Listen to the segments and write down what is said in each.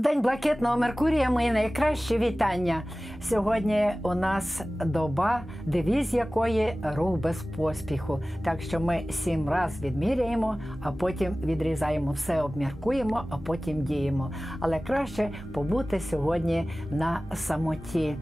День блакитного Меркурія мої найкращі вітання. Сьогодні у нас доба, девіз якої рух без поспіху. Так що ми сім раз відміряємо, а потім відрізаємо все, обміркуємо, а потім діємо. Але краще побути сьогодні на самоті.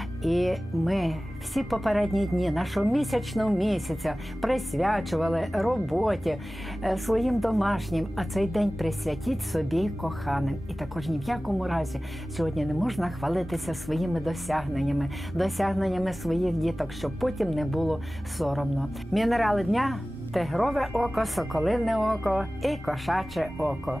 І ми всі попередні дні нашого місячного місяця присвячували роботі е, своїм домашнім. А цей день присвятіть собі коханим. І також ні в якому разі сьогодні не можна хвалитися своїми досягненнями, досягненнями своїх діток, щоб потім не було соромно. Мінерали дня. Тигрове око, соколине око і кошаче око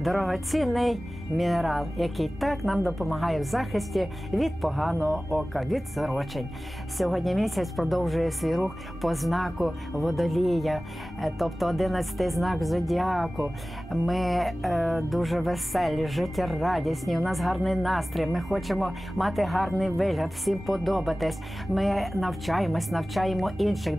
дорогоцінний мінерал, який так нам допомагає в захисті від поганого ока, від зорочень. Сьогодні місяць продовжує свій рух по знаку водолія, е, тобто 11 знак зодіаку. Ми е, дуже веселі, життєрадісні. У нас гарний настрій. Ми хочемо мати гарний вигляд, всім подобатись. Ми навчаємось, навчаємо інших,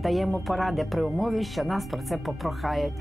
даємо поради при умові, що нас про це попрохають.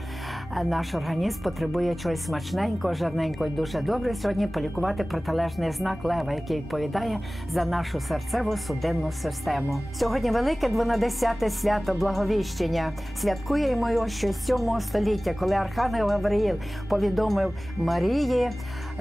Е, наш організм потребує чогось смачненького, жирненького і дуже добре сьогодні полікувати протилежний знак лева, який відповідає за нашу серцево судинну систему. Сьогодні велике 12 свято благовіщення. Святкуємо його з 7 століття, коли Архангел Гавриїл повідомив Марії,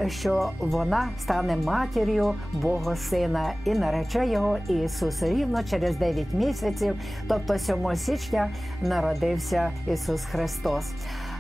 що вона стане матір'ю Бога Сина і нарече його Ісус рівно через 9 місяців, тобто 7 січня народився Ісус Христос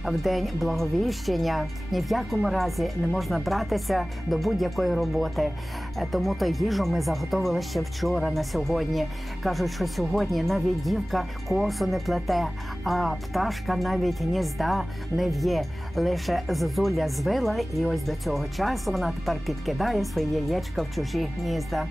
в день благовіщення ні в якому разі не можна братися до будь-якої роботи. Е, тому то їжу ми заготовили ще вчора на сьогодні. кажуть, що сьогодні навіть дівка косу не плете, а пташка навіть гнізда не в'є. Лише зозуля звила, і ось до цього часу вона тепер підкидає свої яєчка в чужі гнізда.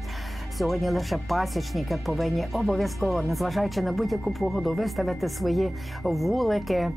Сьогодні лише пасічники повинні обов'язково, незважаючи на будь-яку погоду, виставити свої вулики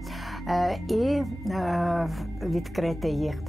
е, і е, відкрити їх.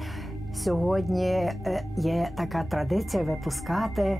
Сьогодні е, є така традиція випускати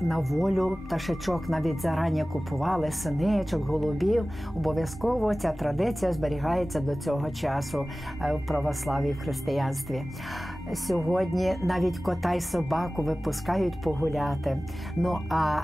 на волю пташечок, навіть зарані купували синичок, голубів. Обов'язково ця традиція зберігається до цього часу в православі в християнстві. Сьогодні навіть кота й собаку випускають погуляти. Ну а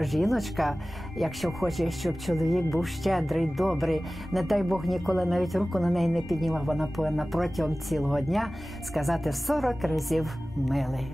жіночка, якщо хоче, щоб чоловік був щедрий, добрий, не дай Бог ніколи навіть руку на неї не піднімав, вона повинна протягом цілого дня сказати 40 разів милий.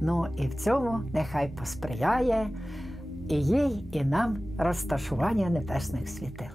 Ну і в цьому нехай посприяє і їй, і нам розташування небесних світил.